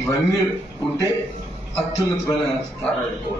ఇవన్నీ ఉంటే అత్యున్నతమైన స్థానానికి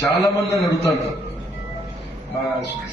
చాలా మంది అని అడుగుతుంటారు మా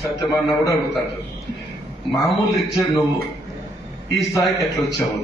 సత్యమాన్న కూడా అడుగుతుంటారు మామూలు లెక్చర్ నువ్వు ఈ స్థాయికి ఎట్లా వచ్చావు?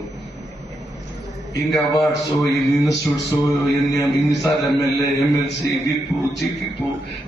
ఇన్ని అవార్డ్స్ ఇన్ని ఇన్స్టిట్యూట్స్ ఎన్ని ఇన్నిసార్లు MLA MLC whip chief whip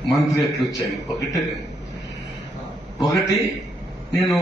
మంత్రి ఎట్లా వచ్చాయి? ఒకటే నేను. ఒకటి నేను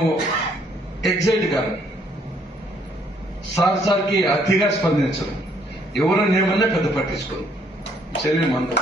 ఎగ్జైట్ కాను సార్ సార్కి అతిగా స్పందించను. ఎవరు నేమన్నా పెద్ద పట్టించుకోను శరీరం అందరూ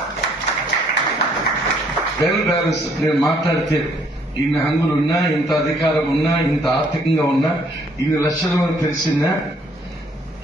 వెల్ బ్యాలెన్స్ నేను మాట్లాడితే ఇన్ని హంగులు ఉన్నా ఇంత అధికారం ఉన్నా ఇంత ఆర్థికంగా ఉన్నా ఇన్ని లక్షల మంది తెలిసినా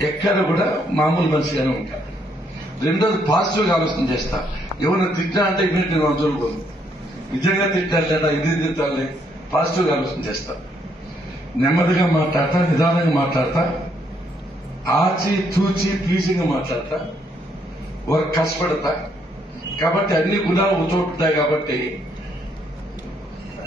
ఎక్కడ కూడా మామూలు మనిషిగానే ఉంటా. రెండోది పాజిటివ్ ఆలోచన చేస్తా. ఎవరిని తిట్టా అంటే ఇమీడియట్ నేను వదులుకోను నిజంగా తిట్టాలి లేదా ఇది తిట్టాలి? పాజిటివ్గా ఆలోచన చేస్తా. నెమ్మదిగా మాట్లాడతా నిదానంగా మాట్లాడతా. ఆచి తూచి ప్లీజింగ్ మాట్లాడతా. వర్క్ కష్టపడతా. కాబట్టి అన్ని గుణాలు ఒక ఉంటాయి కాబట్టి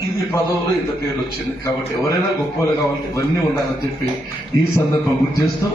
ఇది పదవులు ఇంత పేరు వచ్చింది. కాబట్టి ఎవరైనా గొప్పలు కావాలంటే ఇవన్నీ ఉండాలని చెప్పి ఈ సందర్భం గుర్తు చేస్తూ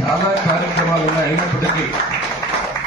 చాలా కార్యక్రమాలు ఉన్నాయి. అయినప్పటికీ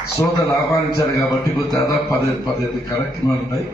సోదరులు ఆహ్వానించారు కాబట్టి కొద్ది దాదాపు పదిహేను పదిహేను కార్యక్రమాలు ఉన్నాయి.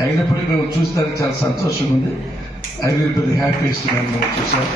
అయినప్పటికీ మేము చూస్తానికి చాలా సంతోషం ఉంది. ఐ విల్ బి హ్యాపీ మేము చూసాం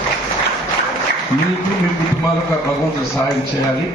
మీకు మీ కుటుంబాలకు ఆ భగవంతుడు సహాయం చేయాలి.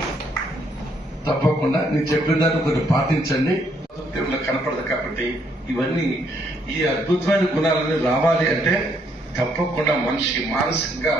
తప్పకుండా నేను చెప్పిన దాన్ని కొన్ని పాటించండి. దేవుళ్ళకి కనపడదు కాబట్టి ఇవన్నీ ఈ అద్భుతమైన గుణాలన్నీ రావాలి అంటే తప్పకుండా మనిషి మానసికంగా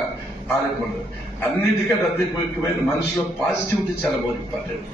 ఆరోగ్యం అన్నిటికంటే అతి ముఖ్యమైన మనిషిలో పాజిటివిటీ చాలా బాగా ఇంపార్టెంట్.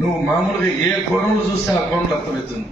నువ్వు మామూలుగా ఏ కోణంలో చూస్తే ఆ కోణంలో అర్థమవుతుంది.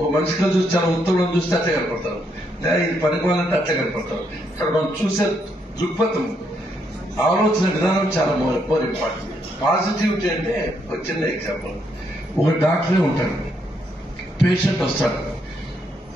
ఓ మనిషిగా చూస్తే చాలా ఉత్తమం చూస్తే అట్లే కనపడతారు. లేదా ఇది పనికోవాలంటే అట్లే కనపడతారు. ఇక్కడ మనం చూసే దృక్పథం ఆలోచన విధానం చాలా మోర్ ఇంపార్టెంట్ పాజిటివిటీ అంటే ఒక చిన్న ఎగ్జాంపుల్ ఒక డాక్టరే ఉంటాడు. పేషెంట్ వస్తాడు.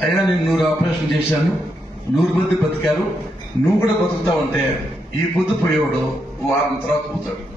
అయినా నేను నూరు ఆపరేషన్ చేశాను. నూరు మంది బతికారు. నువ్వు కూడా బతుకుతావంటే ఈ పొద్దు పోయేవాడు వారం తర్వాత పోతాడు.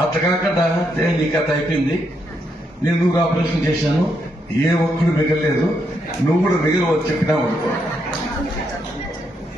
అట్లా కాకుండా నీ కథ అయిపోయింది. నేను నూరు ఆపరేషన్ చేశాను. ఏ ఒక్కడు మిగలలేదు. నువ్వు కూడా మిగిలి చెప్పినా అనుకో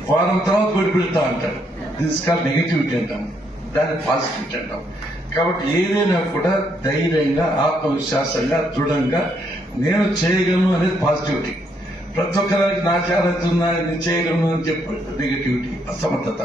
వారం తర్వాత బయట పెడతా అంటాడు దిస్ కాల్ నెగిటివిటీ అంటాం దాన్ని పాజిటివిటీ అంటాం కాబట్టి ఏదైనా కూడా ధైర్యంగా ఆత్మవిశ్వాసంగా దృఢంగా నేను చేయగలను అనేది పాజిటివిటీ ప్రతి ఒక్కరికి నా చేరుతున్నా నేను చేయగలను అని చెప్పి నెగటివిటీ అసమర్థత.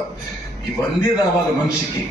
ఇవన్నీ రావాలి మనిషికి.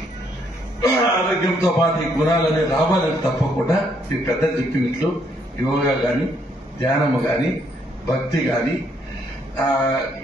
ఆరోగ్యంతో పాటు ఈ గుణాలనే రావాలని తప్పకుండా ఈ పెద్ద చెప్పినట్లు యోగా కానీ ధ్యానము కానీ భక్తి కానీ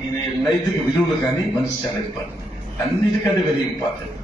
ఇది నైతిక విలువలు కానీ మనిషి చాలా ఇంపార్టెంట్. అన్నిటికంటే very important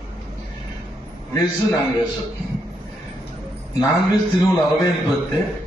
veg non veg non veg తిరువులు అరవై ఏళ్ళు బతితే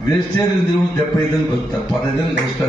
వెజిటేరియన్ తిరువులు డెబ్బై ఐదు ఏళ్ళు బతుకుతారు. పదహైదు లైఫ్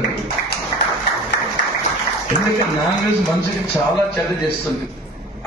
ఎందుకంటే నాన్ వెజ్ మనిషికి చాలా చెడ్డ చేస్తుంది.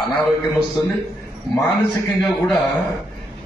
అనారోగ్యం వస్తుంది. మానసికంగా కూడా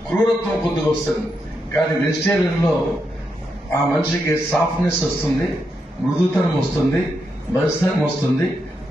క్రూరత్వం కొద్దిగా వస్తుంది. కానీ వెజిటేరియన్లో ఆ మనిషికి సాఫ్ట్నెస్ వస్తుంది మృదుతనం వస్తుంది. మంచితనం వస్తుంది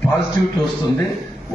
పాజిటివిటీ వస్తుంది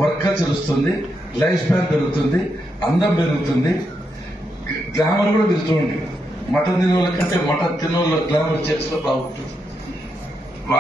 వర్క్ కల్చర్ వస్తుంది లైఫ్ స్పాన్ పెరుగుతుంది అందం పెరుగుతుంది. గ్లామర్ కూడా పెరుగుతుంది మటన్ తినే వాళ్ళ కంటే మటన్ తినే వాళ్ళ గ్లామర్ చేస్తే బాగుంటుంది.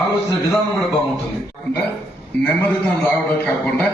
ఆలోచన విధానం కూడా బాగుంటుంది. కాకుండా నెమ్మదితనం రావడం కాకుండా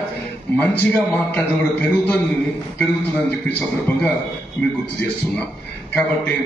మంచిగా మాట్లాడడం కూడా పెరుగుతుంది పెరుగుతుందని చెప్పి సందర్భంగా మీకు గుర్తు చేస్తున్నాం. కాబట్టి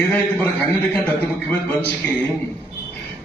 ఏదైతే మనకు అన్నిటికంటే అతి ముఖ్యమైన మనిషికి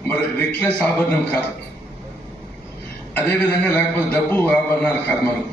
మరి నెక్లెస్ ఆభరణం కాదు. అదేవిధంగా లేకపోతే డబ్బు ఆభరణాలు కాదు మనం.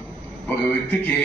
ఒక వ్యక్తికి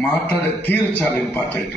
మాట్లాడే తీరు చాలా ఇంపార్టెంట్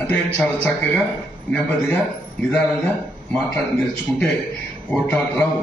అంటే చాలా చక్కగా నెమ్మదిగా నిదానంగా మాట్లాడి నేర్చుకుంటే కోట్లాలు రావు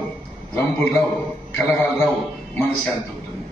రంపులు రావు కలహాలు రావు మనశ్శాంతి ఉంటుంది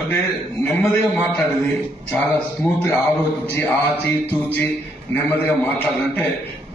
అంటే నెమ్మదిగా మాట్లాడేది చాలా స్మూత్ ఆలోచించి ఆచి తూచి నెమ్మదిగా మాట్లాడాలంటే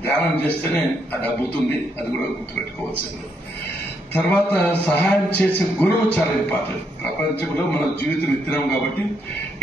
ధ్యానం చేస్తేనే అది అబ్బుతుంది అది కూడా గుర్తుపెట్టుకోవాల్సింది తర్వాత సహాయం చేసే గుణం చాలా ఇంపార్టెంట్. ప్రపంచంలో మన జీవితం ఇస్తున్నాం కాబట్టి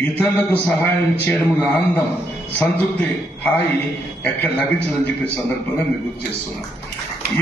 ఇతరులకు సహాయం చేయడం ఆనందం సంతృప్తి హాయి ఎక్కడ లభించదని చెప్పే సందర్భంగా మీకు గుర్తు చేస్తున్నాం.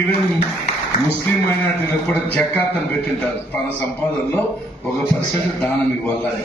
ఈవెన్ ముస్లిం మైనార్టీలకు కూడా జకాత్ అని పెట్టింటారు. తన సంపాదనలో ఒక పర్సెంట్ దానం ఇవ్వాలని.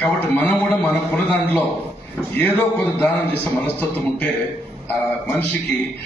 కాబట్టి మనం కూడా మనకున్న దాంట్లో ఏదో కొంత దానం చేసే మనస్తత్వం ఉంటే ఆ మనిషికి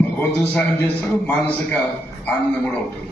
భగవంతుడు సాయం చేస్తాడు మానసిక ఆనందం కూడా ఉంటుంది.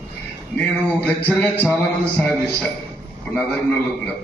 నేను లెక్చర్గా చాలా మంది సాయం చేశాను ఇప్పుడు నా కూడా.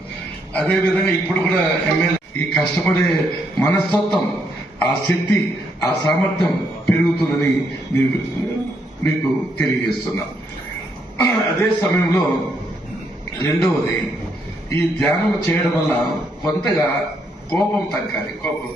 అదే విధంగా ఇప్పుడు కూడా ఎమ్మెల్యే ఈ కష్టపడే మనస్తత్వం ఆ శక్తి ఆ సామర్థ్యం పెరుగుతుందని మీకు మీకు తెలియజేస్తున్నాం. అదే సమయంలో రెండవది ఈ ధ్యానం చేయడం వల్ల కొంతగా కోపం తగ్గాలి. కోపం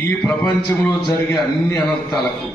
ఈ ప్రపంచంలో జరిగే అన్ని అనర్థాలకు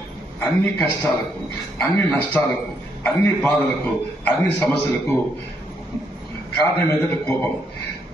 అన్ని కష్టాలకు అన్ని నష్టాలకు అన్ని బాధలకు అన్ని సమస్యలకు కారణం ఏదంటే కోపం.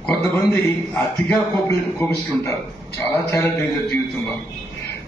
కొంతమంది అతిగా కోపి కోపిస్తుంటారు. చాలా చాలా డేంజర్ జీవితంలో.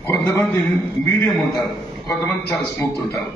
కొంతమంది మీడియం ఉంటారు. కొంతమంది చాలా స్మూత్ ఉంటారు.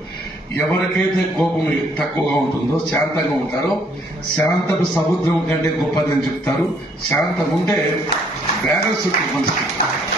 ఎవరికైతే కోపం తక్కువగా ఉంటుందో శాంతంగా ఉంటారో శాంతపు సముద్రం కంటే గొప్పదని చెప్తారు. శాంతం ఉంటే బ్యాలెన్స్ ఉంటుంది మనిషికి.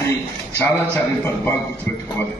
ఇది చాలా చాలా ఇంపార్టెంట్ బాగా గుర్తుపెట్టుకోవాలి.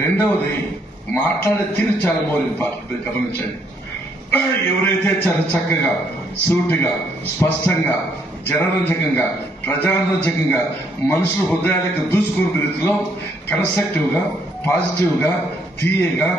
రెండవది మాట్లాడే తీరు చాలా మోర్ ఇంపార్టెంట్ మీరు గమనించండి. ఎవరైతే చాలా చక్కగా సూటిగా స్పష్టంగా జనరంజకంగా ప్రజారంజకంగా మనుషుల హృదయాలకు దూసుకునే రీతిలో కన్స్ట్రక్టివ్గా పాజిటివ్గా తీయగా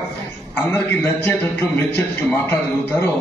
అందరికీ నచ్చేటట్లు మెచ్చేటట్లు మాట్లాడగలుగుతారో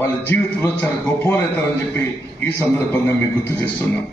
వాళ్ళ జీవితంలో చాలా గొప్పవాళ్ళవుతారని చెప్పి ఈ సందర్భంగా మీకు గుర్తు చేస్తున్నాం.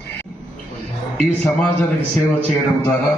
ఈ సమాజానికి సేవ చేయడం ద్వారా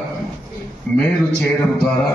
మేలు చేయడం ద్వారా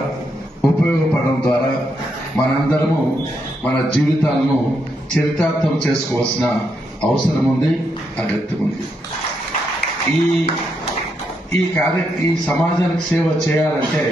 ఉపయోగపడడం ద్వారా మనందరము మన జీవితాలను చరితార్థం చేసుకోవాల్సిన అవసరం ఉంది అగత్యం ఉంది. ఈ ఈ కార్య ఈ సమాజానికి సేవ చేయాలంటే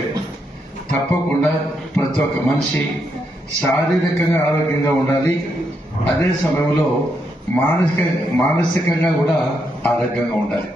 తప్పకుండా ప్రతి ఒక్క మనిషి శారీరకంగా ఆరోగ్యంగా ఉండాలి అదే సమయంలో మానసిక మానసికంగా కూడా ఆరోగ్యంగా ఉండాలి.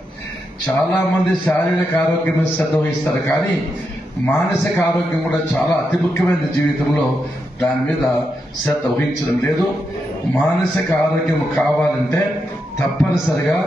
చాలా మంది శారీరక ఆరోగ్యం శ్రద్ధ వహిస్తారు కానీ మానసిక ఆరోగ్యం కూడా చాలా అతి ముఖ్యమైన జీవితంలో. దాని మీద శ్రద్ధ వహించడం లేదు. మానసిక ఆరోగ్యం కావాలంటే తప్పనిసరిగా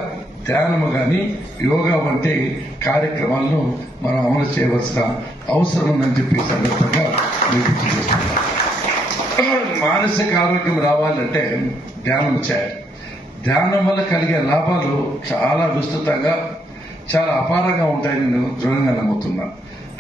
ధ్యానము గాని యోగా వంటి కార్యక్రమాలను మనం అమలు చేయవలసిన అవసరం ఉందని చెప్పి సందర్భంగా మానసిక ఆరోగ్యం రావాలంటే ధ్యానం చేయాలి. ధ్యానం వల్ల కలిగే లాభాలు చాలా విస్తృతంగా చాలా అపారంగా ఉంటాయని నేను దృఢంగా నమ్ముతున్నాను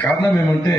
కారణం ఏమంటే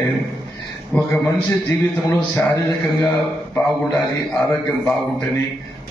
ఒక మనిషి జీవితంలో శారీరకంగా బాగుండాలి ఆరోగ్యం బాగుంటేనే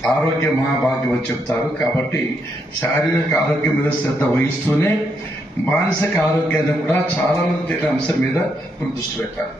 ఆరోగ్య మహాభాగ్యం అని చెప్తారు. కాబట్టి శారీరక ఆరోగ్యం మీద శ్రద్ధ వహిస్తూనే మానసిక ఆరోగ్యాన్ని కూడా చాలా మంది తెలియని అంశం మీద మనం దృష్టి పెట్టాలి.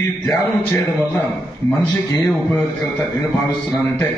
ఈ ధ్యానం చేయడం వల్ల మనిషికి ఏ ఉపయోగకరత నేను భావిస్తున్నానంటే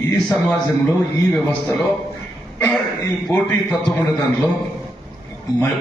ఈ సమాజంలో ఈ వ్యవస్థలో ఈ పోటీ తత్వం ఉండే దానిలో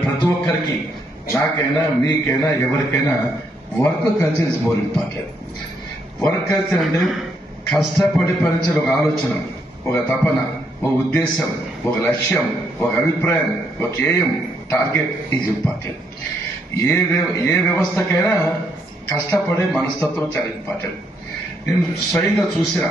ప్రతి ఒక్కరికి నాకైనా మీకైనా ఎవరికైనా work culture is more important work culture అంటే కష్టపడి పనిచేసే ఒక ఆలోచన ఒక తపన ఒక ఉద్దేశం ఒక లక్ష్యం ఒక అభిప్రాయం ఒక ఏయం టార్గెట్ ఈజ్ ఇంపార్టెంట్ ఏ ఏ వ్యవస్థకైనా కష్టపడే మనస్తత్వం చాలా ఇంపార్టెంట్ నేను స్వయంగా చూసినా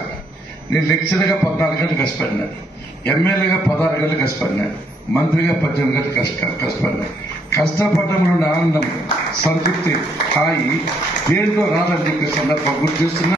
నేను లెక్చర్గా పద్నాలుగు గంటలు కష్టపడినాను ఎమ్మెల్యేగా పదహారు గంటలు కష్టపడినా మంత్రిగా పద్దెనిమిది గంటలు కష్ట కష్టపడ్డా కష్టపడడంలో ఆనందం సంతృప్తి హాయి. దేంట్లో రాదని చెప్పి సందర్భం గుర్తు చేస్తున్నా